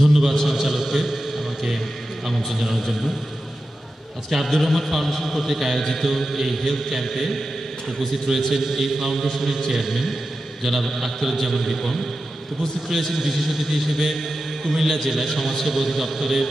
ধন্যবাদ সঞ্চালককে আমাকে আমন্ত্রণ জানানোর জন্য। আজকে আব্দুর রহমান ফাউন্ডেশন কর্তৃক আয়োজিত এই হেলথ ক্যাম্পে উপস্থিত রয়েছেন এই ফাউন্ডেশনের চেয়ারম্যান জনাব আখতারুজ্জামান রিপন। উপস্থিত রয়েছেন বিশেষ অতিথি হিসেবে কুমিল্লা জেলায় সমাজসেবা অধিদপ্তরের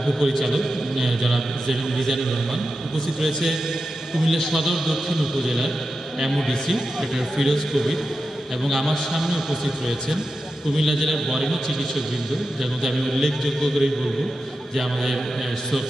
উপপরিচালক জনাব জেনুল মিজানুর রহমান। উপস্থিত রয়েছে কুমিল্লা সদর দক্ষিণ উপজেলার এমওডিসি ডক্টর ফিরোজ কবির এবং আমার সামনে উপস্থিত রয়েছেন কুমিল্লা জেলার বরেণ্য চিকিৎসকবৃন্দ যার মধ্যে আমি উল্লেখযোগ্য করেই বলব যে আমাদের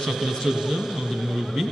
সকলের শ্রদ্ধা আমাদের মুরব্বী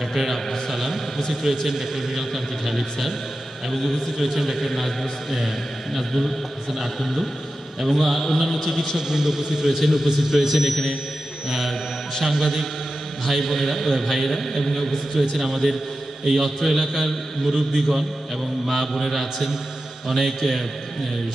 ডক্টর আব্দুল সালাম, উপস্থিত রয়েছেন ডক্টর মৃণাল কান্তি ঢালিক স্যার এবং উপস্থিত রয়েছেন ডক্টর নাজমুল নাজমুল হাসান আকুন্দ এবং অন্যান্য চিকিৎসকবৃন্দ উপস্থিত রয়েছেন উপস্থিত রয়েছেন এখানে সাংবাদিক ভাই বোনেরা ভাইয়েরা এবং উপস্থিত রয়েছেন আমাদের এই অত্র এলাকার মুরব্বীগণ এবং মা বোনেরা আছেন অনেক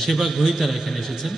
সেবা গ্রহীতারা এখানে এসেছেন।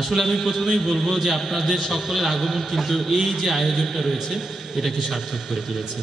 আসলে আমি প্রথমেই বলব যে আপনাদের সকলের আগমন কিন্তু এই যে আয়োজনটা রয়েছে, এটাকে সার্থক করে তুলেছে।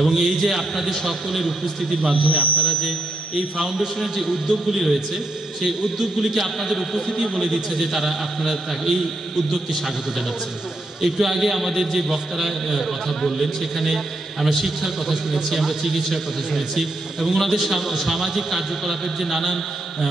এবং এই যে আপনাদের সকলের উপস্থিতির মাধ্যমে আপনারা যে এই ফাউন্ডেশনের যে উদ্যোগগুলি রয়েছে, সেই উদ্যোগগুলিকে আপনাদের উপস্থিতি বলে দিচ্ছে যে তারা আপনারা এই উদ্যোগকে স্বাগত জানাচ্ছেন। একটু আগে আমাদের যে বক্তারা কথা বললেন, সেখানে আমরা শিক্ষার কথা শুনেছি, আমরা চিকিৎসার কথা শুনেছি এবং ওনাদের সাম- সামাজিক কার্যকলাপের যে নানান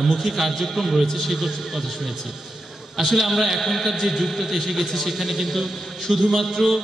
মুখী কার্যক্রম রয়েছে সেগুলোর কথা শুনেছি। আসলে আমরা এখনকার যে যুগটাতে এসে গেছি, সেখানে কিন্তু শুধুমাত্র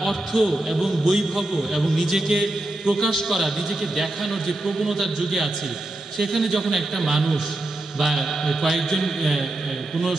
অর্থ এবং বৈভব এবং নিজেকে প্রকাশ করা, নিজেকে দেখানোর যে প্রবণতার যুগে আছি, সেখানে যখন একটা মানুষ বা কয়েকজন কোনো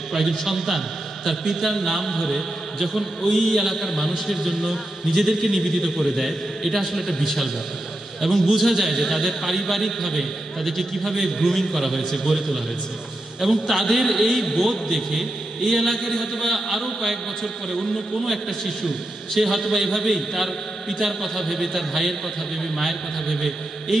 কয়েকজন সন্তান তার পিতার নাম ধরে যখন ওই এলাকার মানুষের জন্য নিজেদেরকে নিবেদিত করে দেয়, এটা আসলে একটা বিশাল ব্যাপার। এবং বোঝা যায় যে তাদের পারিবারিকভাবে তাদেরকে কীভাবে গ্রুমিং করা হয়েছে, গড়ে তোলা হয়েছে। এবং তাদের এই বোধ দেখে এই এলাকারই হয়তোবা আরও কয়েক বছর পরে অন্য কোনো একটা শিশু, সে হয়তোবা এভাবেই তার পিতার কথা ভেবে, তার ভাইয়ের কথা ভেবে, মায়ের কথা ভেবে এই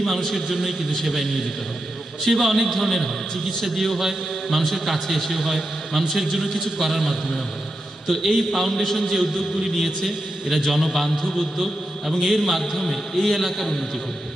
মানুষের জন্যই কিন্তু সেবায় নিয়োজিত হবে সেবা অনেক ধরনের হয়। চিকিৎসা দিয়েও হয়, মানুষের কাছে এসেও হয়, মানুষের জন্য কিছু করার মাধ্যমেও হয়। তো এই ফাউন্ডেশন যে উদ্যোগগুলি নিয়েছে, এরা জনবান্ধব উদ্যোগ এবং এর মাধ্যমে এই এলাকার উন্নতি করবে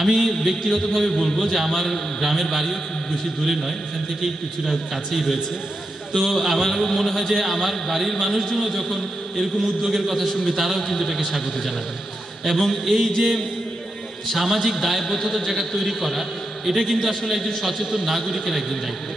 আমি ব্যক্তিগতভাবে বলব যে আমার গ্রামের বাড়িও খুব বেশি দূরে নয়, এখান থেকেই কিছুটা কাছেই রয়েছে। তো আমারও মনে হয় যে আমার বাড়ির মানুষজনও যখন এরকম উদ্যোগের কথা শুনবে, তারাও কিন্তু এটাকে স্বাগত জানাবে। এবং এই যে সামাজিক দায়বদ্ধতার জায়গা তৈরি করা, এটা কিন্তু আসলে একজন সচেতন নাগরিকের একজন দায়িত্ব।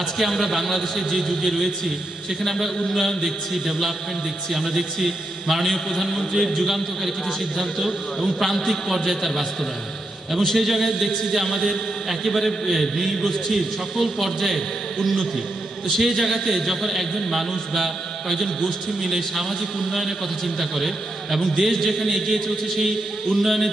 আজকে আমরা বাংলাদেশে যে যুগে রয়েছি, সেখানে আমরা উন্নয়ন দেখছি, ডেভেলপমেন্ট দেখছি, আমরা দেখছি মাননীয় প্রধানমন্ত্রীর যুগান্তকারী কিছু সিদ্ধান্ত এবং প্রান্তিক পর্যায়ে তার বাস্তবায়ন। এবং সেই জায়গায় দেখছি যে আমাদের একেবারে নৃগোষ্ঠীর সকল পর্যায়ের উন্নতি। তো সেই জায়গাতে যখন একজন মানুষ বা কয়েকজন গোষ্ঠী মিলে সামাজিক উন্নয়নের কথা চিন্তা করে এবং দেশ যেখানে এগিয়ে চলছে সেই উন্নয়নের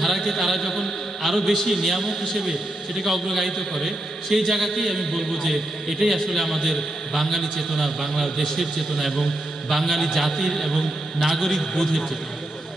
ধারাকে তারা যখন আরও বেশি নিয়ামক হিসেবে সেটাকে অগ্রগায়িত করে, সেই জায়গাতেই আমি বলব যে এটাই আসলে আমাদের বাঙালি চেতনা, বাংলাদেশের চেতনা এবং বাঙালি জাতির এবং নাগরিক বোধের চেতনা।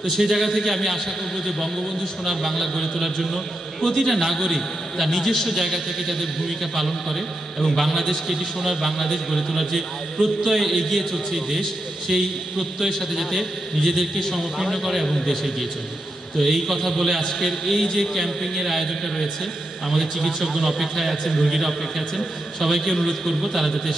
তো সেই জায়গা থেকে আমি আশা করব যে বঙ্গবন্ধু সোনার বাংলা গড়ে তোলার জন্য প্রতিটা নাগরিক তার নিজস্ব জায়গা থেকে যাতে ভূমিকা পালন করে এবং বাংলাদেশকে এটি সোনার বাংলাদেশ গড়ে তোলার যে প্রত্যয়ে এগিয়ে চলছে এই দেশ, সেই প্রত্যয়ের সাথে যাতে নিজেদেরকে সমর্পণ করে এবং দেশ এগিয়ে চলে। তো এই কথা বলে আজকের এই যে ক্যাম্পিংয়ের আয়োজনটা রয়েছে, আমাদের চিকিৎসকগণ অপেক্ষায় আছেন, রোগীরা অপেক্ষায় আছেন, সবাইকে অনুরোধ করব তারা যাতে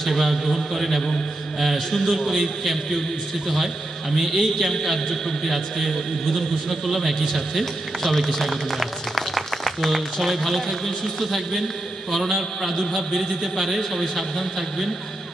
সেবা গ্রহণ করেন এবং সুন্দর করে এই ক্যাম্পটি অনুষ্ঠিত হয়। আমি এই ক্যাম্প কার্যক্রমটি আজকে উদ্বোধন ঘোষণা করলাম। একই সাথে সবাইকে স্বাগত জানাচ্ছি। তো সবাই ভালো থাকবেন, সুস্থ থাকবেন। করোনার প্রাদুর্ভাব বেড়ে যেতে পারে, সবাই সাবধান থাকবেন।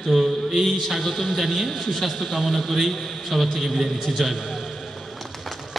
তো এই স্বাগতম জানিয়ে সুস্বাস্থ্য কামনা করেই সবার থেকে বিদায় নিচ্ছি। জয় বাংলা।